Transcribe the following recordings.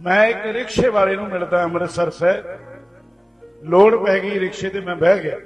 ਮੈਂ ਇੱਕ ਰਿਕਸ਼ੇ ਵਾਲੇ ਨੂੰ ਮਿਲਦਾ ਅੰਮ੍ਰਿਤਸਰ ਸਾਹਿਬ। ਲੋੜ ਪੈ ਗਈ ਰਿਕਸ਼ੇ ਤੇ ਮੈਂ ਬਹਿ ਗਿਆ।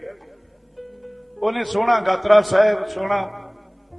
ਉਹਨੇ ਸੋਹਣਾ ਗਾਤਰਾ ਸਾਹਿਬ, ਸੋਹਣਾ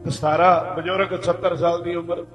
ਦਸਤਾਰਾ, ਬਜ਼ੁਰਗ 70 ਸਾਲ ਦੀ ਉਮਰ।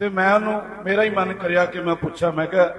ਤੇ ਮੈਂ ਉਹਨੂੰ, ਮੇਰਾ ਹੀ ਮਨ ਕਰਿਆ ਕਿ ਮੈਂ ਪੁੱਛਾਂ, ਮੈਂ ਕਿਹਾ,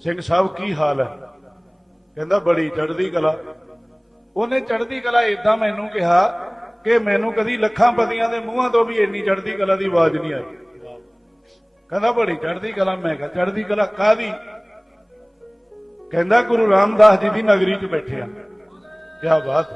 ਸਿੰਘ ਸਾਹਿਬ, ਕੀ ਹਾਲ ਹੈ? ਕਹਿੰਦਾ, ਬੜੀ ਚੜ੍ਹਦੀ ਕਲਾ। ਉਹਨੇ ਚੜ੍ਹਦੀ ਕਲਾ ਇਦਾਂ ਮੈਨੂੰ ਕਿਹਾ ਕਿ ਮੈਨੂੰ ਕਦੀ ਲੱਖਾਂ ਪਤੀਆਂ ਦੇ ਮੂੰਹਾਂ ਤੋਂ ਵੀ ਇੰਨੀ ਚੜ੍ਹਦੀ ਕਲਾ ਦੀ ਆਵਾਜ਼ ਨਹੀਂ ਆਈ। ਕਹਿੰਦਾ ਬੜੀ ਚੜ੍ਹਦੀ ਕਲਾ ਮੈਂ ਕਿਹਾ ਚੜ੍ਹਦੀ ਕਲਾ ਕਾਦੀ ਕਹਿੰਦਾ ਗੁਰੂ ਰਾਮਦਾਸ ਜੀ ਦੀ ਨਗਰੀ 'ਚ ਬੈਠੇ ਆ। ਕੀ ਬਾਤ।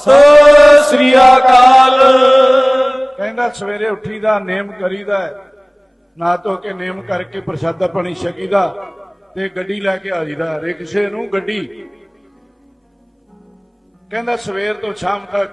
ਸਤਿ ਸ੍ਰੀ ਅਕਾਲ। ਕਹਿੰਦਾ ਸਵੇਰੇ ਉੱਠੀਦਾ ਨੇਮ ਕਰੀਦਾ। ਨਾ ਧੋ ਕੇ ਨੇਮ ਕਰਕੇ ਪ੍ਰਸ਼ਾਦਾ ਪਾਣੀ ਛਕੀਦਾ ਤੇ ਗੱਡੀ ਲੈ ਕੇ ਆ ਜੀਦਾ ਰਿਕਸ਼ੇ ਨੂੰ ਗੱਡੀ। ਕਹਿੰਦਾ ਸਵੇਰ ਤੋਂ ਸ਼ਾਮ ਤੱਕ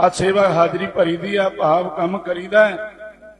ਆ ਸੇਵਾ ਹਾਜ਼ਰੀ ਭਰੀਦੀ ਆ ਭਾਵ ਕੰਮ ਕਰੀਦਾ ਹੈ।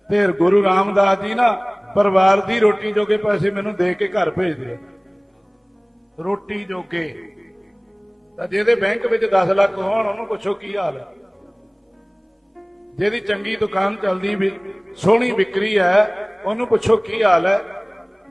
ਫਿਰ ਗੁਰੂ ਰਾਮਦਾਸ ਜੀ ਨਾ ਪਰਿਵਾਰ ਦੀ ਰੋਟੀ ਜੋਗੇ ਪੈਸੇ ਮੈਨੂੰ ਦੇ ਕੇ ਘਰ ਭੇਜਦੇ ਆ ਰੋਟੀ ਜੋਗੇ? ਤਾਂ ਜਿਹਦੇ ਬੈਂਕ ਵਿੱਚ 10 ਲੱਖ ਹੋਣ, ਉਹਨੂੰ ਪੁੱਛੋ ਕੀ ਹਾਲ ਹੈ। ਜਿਹਦੀ ਚੰਗੀ ਦੁਕਾਨ ਚੱਲਦੀ ਵੀ, ਸੋਹਣੀ ਵਿਕਰੀ ਹੈ, ਉਹਨੂੰ ਪੁੱਛੋ ਕੀ ਹਾਲ ਹੈ।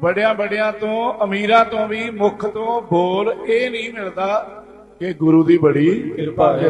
ਬੜਿਆਂ ਬੜਿਆਂ ਤੋਂ, ਅਮੀਰਾਂ ਤੋਂ ਵੀ, ਮੁੱਖ ਤੋਂ ਬੋਲ ਇਹ ਨਹੀਂ ਮਿਲਦਾ ਕਿ ਗੁਰੂ ਦੀ ਬੜੀ ਕਿਰਪਾ ਹੈ।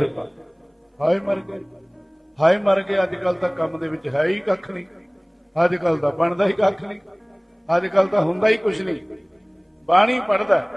ਹਾਏ ਮਰ ਗਏ। ਹਾਏ ਮਰ ਗਏ ਅੱਜ ਕੱਲ ਤਾਂ ਕੰਮ ਦੇ ਵਿੱਚ ਹੈ ਹੀ ਕੱਖ ਨਹੀਂ। ਅੱਜ ਕੱਲ ਤਾਂ ਬਣਦਾ ਹੀ ਕੱਖ ਨਹੀਂ। ਅੱਜ ਕੱਲ ਤਾਂ ਹੁੰਦਾ ਹੀ ਕੁਝ ਨਹੀਂ। ਬਾਣੀ ਪੜਦਾ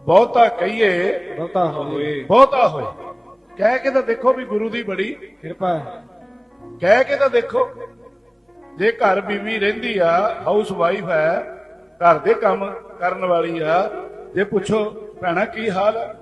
ਬਹੁਤਾ ਕਹੀਏ ਬਹੁਤਾ ਹੋਵੇ। ਬਹੁਤਾ ਹੋਏ ਕਹਿ ਕੇ ਤਾਂ ਦੇਖੋ ਵੀ ਗੁਰੂ ਦੀ ਬੜੀ ਕਿਰਪਾ ਹੈ। ਕਹਿ ਕੇ ਤਾਂ ਦੇਖੋ ਜੇ ਘਰ ਬੀਵੀ ਰਹਿੰਦੀ ਆ ਹਾਊਸ ਵਾਈਫ ਹੈ ਘਰ ਦੇ ਕੰਮ ਕਰਨ ਵਾਲੀ ਆ ਜੇ ਪੁੱਛੋ ਭੈਣਾ ਕੀ ਹਾਲ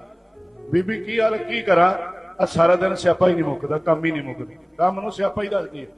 ਬੀਬੀ ਕੀ ਹਾਲ? ਕੀ ਕਰਾਂ? ਆ ਸਾਰਾ ਦਿਨ ਸਿਆਪਾ ਹੀ ਨਹੀਂ ਮੁੱਕਦਾ ਕੰਮ ਹੀ ਨਹੀਂ ਮੁੱਕਦਾ। ਕੰਮ ਨੂੰ ਸਿਆਪਾ ਹੀ ਦੱਸਦੀ ਹੈ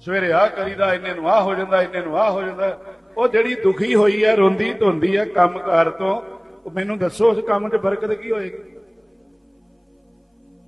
ਸਵੇਰੇ ਆ ਕਰੀਦਾ ਇੰਨੇ ਨੂੰ ਆ ਹੋ ਜਾਂਦਾ ਇੰਨੇ ਨੂੰ ਆ ਹੋ ਜਾਂਦਾ। ਉਹ ਜਿਹੜੀ ਦੁਖੀ ਹੋਈ ਹੈ ਰੋਂਦੀ ਧੁੰਦੀ ਹੈ ਕੰਮਕਾਰ ਤੋਂ ਉਹ ਮੈਨੂੰ ਦੱਸੋ ਉਸ ਕੰਮ 'ਚ ਬਰਕਤ ਕੀ ਹੋਏਗੀ?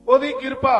ਉਹਦੀ ਕਿਰਪਾ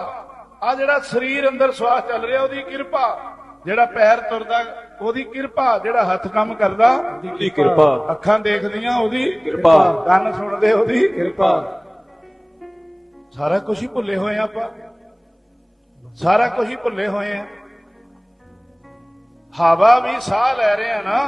ਆ ਜਿਹੜਾ ਸਰੀਰ ਅੰਦਰ ਸਵਾਸ ਚੱਲ ਰਿਹਾ ਉਹਦੀ ਕਿਰਪਾ ਜਿਹੜਾ ਪੈਰ ਤੁਰਦਾ ਉਹਦੀ ਕਿਰਪਾ ਜਿਹੜਾ ਹੱਥ ਕੰਮ ਕਰਦਾ ਦੀ ਕਿਰਪਾ। ਅੱਖਾਂ ਦੇਖਦੀਆਂ ਉਹਦੀ ਕਿਰਪਾ। ਕੰਨ ਸੁਣਦੇ ਉਹਦੀ ਕਿਰਪਾ। ਸਾਰਾ ਕੁਝ ਹੀ ਭੁੱਲੇ ਹੋਏ ਆ ਆਪਾਂ। ਸਾਰਾ ਕੁਝ ਹੀ ਭੁੱਲੇ ਹੋਏ ਆ। ਹਵਾ ਵੀ ਸਾਹ ਲੈ ਰਹੇ ਆ ਨਾ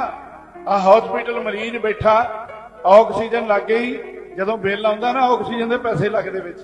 ਆ ਹਸਪੀਟਲ ਮਰੀਜ਼ ਬੈਠਾ ਆਕਸੀਜਨ ਲੱਗ ਗਈ ਜਦੋਂ ਬਿੱਲ ਆਉਂਦਾ ਨਾ ਆਕਸੀਜਨ ਦੇ ਪੈਸੇ ਲੱਗਦੇ ਵਿੱਚ।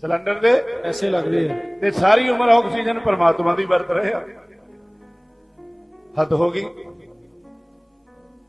ਸਿਲੰਡਰ ਦੇ ਐਸੇ ਲੱਗਦੇ ਆ। ਤੇ ਸਾਰੀ ਉਮਰ ਆਕਸੀਜਨ ਪਰਮਾਤਮਾ ਦੀ ਵਰਤ ਰਹੇ ਆ। ਹੱਦ ਹੋ ਗਈ।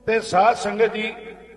ਤੇ ਸਾਧ ਸੰਗਤ ਜੀ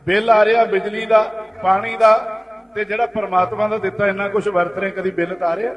ਬਿੱਲ ਆ ਰਿਹਾ ਬਿਜਲੀ ਦਾ ਪਾਣੀ ਦਾ ਤੇ ਜਿਹੜਾ ਪਰਮਾਤਮਾ ਦਾ ਦਿੱਤਾ ਇੰਨਾ ਕੁਝ ਵਰਤ ਰਹੇ ਕਦੀ ਬਿੱਲ ਤਾਂ ਆ ਰਿਹਾ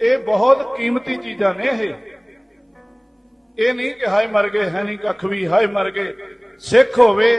ਇਹ ਬਹੁਤ ਕੀਮਤੀ ਚੀਜ਼ਾਂ ਨੇ ਇਹ। ਇਹ ਨਹੀਂ ਕਿ ਹਾਏ ਮਰ ਗਏ ਹੈ ਨਹੀਂ ਕੱਖ ਵੀ ਹਾਏ ਮਰ ਗਏ। ਸਿੱਖ ਹੋਵੇ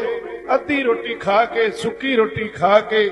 ਅੱਧੀ ਰੋਟੀ ਖਾ ਕੇ ਸੁੱਕੀ ਰੋਟੀ ਖਾ ਕੇ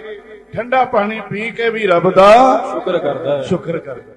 ਠੰਡਾ ਪਾਣੀ ਪੀ ਕੇ ਵੀ ਰੱਬ ਦਾ ਸ਼ੁਕਰ ਕਰਦਾ ਹੈ। ਸ਼ੁਕਰ ਕਰਦਾ